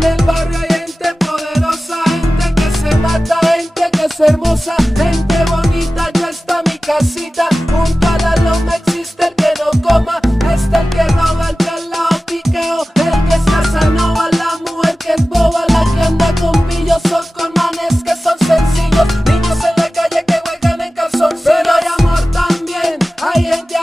en el barrio hay gente poderosa, gente que se mata, gente que es hermosa, gente bonita, ya está mi casita, un a la loma existe el que no coma, está el que roba, el que al lado piqueo, el que es casanova, la mujer que es boba, la que anda con pillos o con manes que son sencillos, niños en la calle que juegan en calzoncillos, pero hay amor también, hay gente a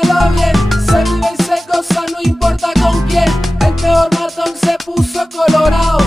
lo bien, se vive y se no importa con quién, el peor matón se puso colorado.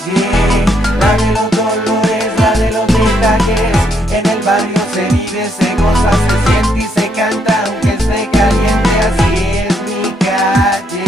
Calle, la de los dolores, la de los detalles. En el barrio se vive, se goza, se siente y se canta, aunque esté caliente. Así es mi calle,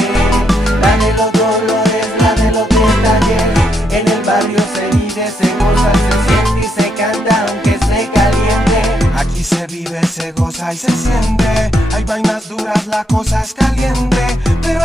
la de los dolores, la de los detalles. En el barrio se vive, se goza, se siente y se canta, aunque esté caliente. Aquí se vive, se goza y se siente. Hay vainas duras, la cosa es caliente, pero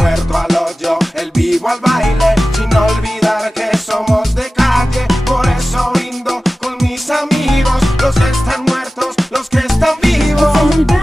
muerto al hoyo, el vivo al baile, sin olvidar que somos de calle. Por eso brindo con mis amigos, los que están muertos, los que están vivos.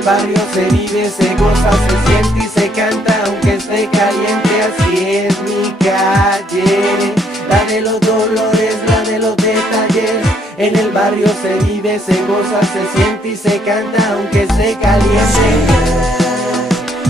En el barrio se vive, se goza, se siente y se canta Aunque esté caliente, así es mi calle. La de los dolores, la de los detalles. En el barrio se vive, se goza, se siente y se canta Aunque esté caliente.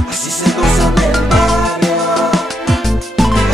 Así, se goza en el barrio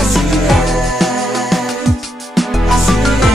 Así es, así es,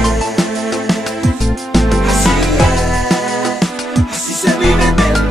así es. Así se vive en el